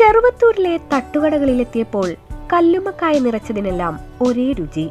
കണ്ണൂരിലെ തട്ടുകടകളിലെത്തിയപ്പോൾ കല്ലുമ്മക്കായ നിറച്ചതിനെല്ലാം ഒരേ രുചി.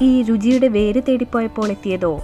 ഈ രുചിയുടെ വേര് തേടിപ്പോയപ്പോൾ എത്തിയതോ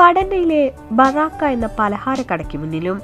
പടന്നയിലെ ബറാക്ക എന്ന പലഹാര കടയ്ക്ക് മുന്നിലും.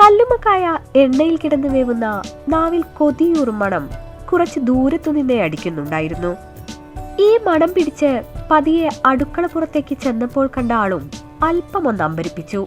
കല്ലുമ്മക്കായ എണ്ണയിൽ കിടന്നു വേവുന്ന നാവിൽ കൊതിയൂറും മണം കുറച്ച് ദൂരത്തു നിന്നേ അടിക്കുന്നുണ്ടായിരുന്നു. ഈ മണം പിടിച്ച് പതിയെ അടുക്കള പുറത്തേക്ക് ചെന്നപ്പോൾ കണ്ട ആളും അല്പമൊന്ന് അമ്പരിപ്പിച്ചു.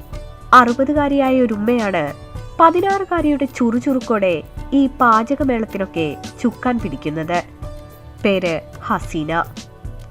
അറുപതുകാരിയായ ഒരു ഉമ്മയാണ് പതിനാറുകാരിയുടെ ചുറുചുറുക്കോടെ ഈ പാചകമേളത്തിനൊക്കെ ചുക്കാൻ പിടിക്കുന്നത്. പേര് ഹസീന.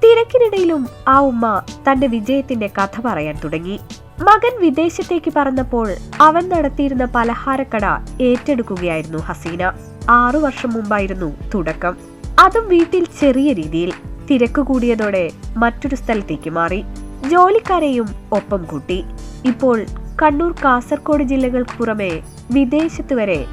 തിരക്കിനിടയിലും ആ ഉമ്മ തന്റെ വിജയത്തിന്റെ കഥ പറയാൻ തുടങ്ങി. മകൻ വിദേശത്തേക്ക് പറന്നപ്പോൾ അവൻ നടത്തിയിരുന്ന പലഹാരക്കട ഏറ്റെടുക്കുകയായിരുന്നു ഹസീന. ആറു വർഷം മുമ്പായിരുന്നു തുടക്കം. അതും വീട്ടിൽ ചെറിയ രീതിയിൽ തിരക്ക് കൂടിയതോടെ മറ്റൊരു സ്ഥലത്തേക്ക് മാറി. ജോലിക്കാരെയും ഒപ്പം കൂട്ടി. ഇപ്പോൾ കണ്ണൂർ കാസർഗോഡ് ജില്ലകൾക്ക് പുറമെ വിദേശത്ത് വരെ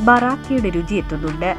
ബറാക്കയുടെ രുചി എത്തുന്നുണ്ട്.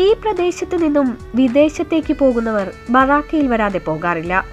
ഈ പ്രദേശത്ത് നിന്നും വിദേശത്തേക്ക് പോകുന്നവർ ബറാക്കയിൽ വരാതെ പോകാറില്ല.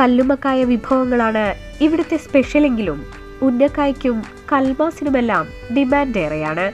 കല്ലുമക്കായ വിഭവങ്ങളാണ് ഇവിടുത്തെ സ്പെഷ്യലെങ്കിലും ഉന്നക്കായ്ക്കും കൽമാസിനുമെല്ലാം ഡിമാൻഡ് ഏറെയാണ്.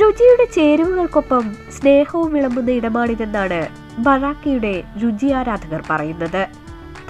രുചിയുടെ ചേരുവകൾക്കൊപ്പം സ്നേഹവും വിളമ്പുന്ന ഇടമാണിതെന്നാണ് ബറാക്കയുടെ രുചി ആരാധകർ പറയുന്നത്.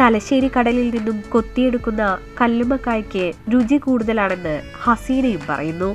തലശ്ശേരി കടലിൽ നിന്നും കൊത്തിയെടുക്കുന്ന കല്ലുമക്കായ്ക്ക് രുചി കൂടുതലാണെന്ന് ഹസീനയും പറയുന്നു.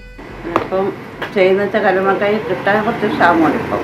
ഇപ്പം ചെയ്യുന്ന കല്ലുമക്കായി കിട്ടാൻ കുറച്ച് ക്ഷാമമാണ് ഇപ്പം.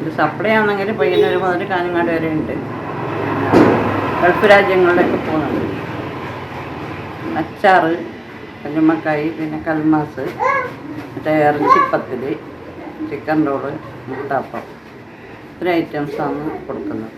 ഇത് സപ്ലൈ ആണെങ്കിൽ പയ്യന്നൂർ മുതൽ കാഞ്ഞങ്ങാട് വരെ ഉണ്ട്. ഗൾഫ് രാജ്യങ്ങളിലൊക്കെ പോകുന്നുണ്ട്. അച്ചാറ് കല്ലുമ്മക്കായി പിന്നെ കൽമാസ് മറ്റേ ഇറച്ചിപ്പത്തിൽ ചിക്കൻ റോൾ മുട്ടാപ്പം ഇത്ര ഐറ്റംസാണ് കൊടുക്കുന്നത്.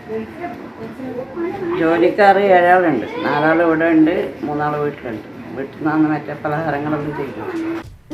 ജോലിക്കാർ ഏഴാളുണ്ട്. നാലാൾ ഇവിടെ ഉണ്ട് മൂന്നാൾ വീട്ടിലുണ്ട്. വീട്ടിൽ നിന്നാണ് മറ്റേ പലഹാരങ്ങളൊന്നും ചെയ്യുന്നത്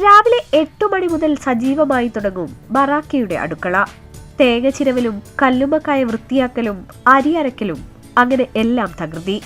രാവിലെ എട്ടു മണി മുതൽ സജീവമായി തുടങ്ങും ബറാക്കയുടെ അടുക്കള. തേങ്ങ ചിരവലും കല്ലുമക്കായ വൃത്തിയാക്കലും അരി അരക്കലും അങ്ങനെ എല്ലാം തകൃതി.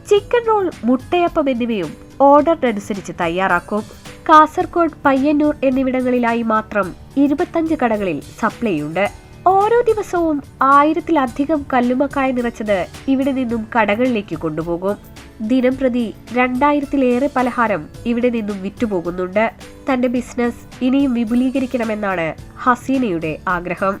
ചിക്കൻ റോൾ മുട്ടയപ്പം എന്നിവയും ഓർഡറിനനുസരിച്ച് തയ്യാറാക്കും. കാസർഗോഡ് പയ്യന്നൂർ എന്നിവിടങ്ങളിലായി മാത്രം ഇരുപത്തഞ്ച് കടകളിൽ സപ്ലൈയുണ്ട് ഓരോ ദിവസവും ആയിരത്തിലധികം കല്ലുമക്കായ നിറച്ചത് ഇവിടെ നിന്നും കടകളിലേക്ക് കൊണ്ടുപോകും. ദിനം പ്രതി രണ്ടായിരത്തിലേറെ പലഹാരം ഇവിടെ നിന്നും വിറ്റുപോകുന്നുണ്ട്. തന്റെ ബിസിനസ് ഇനിയും വിപുലീകരിക്കണമെന്നാണ് ഹസീനയുടെ ആഗ്രഹം.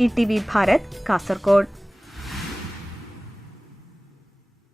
E T V Bharat Kasargod.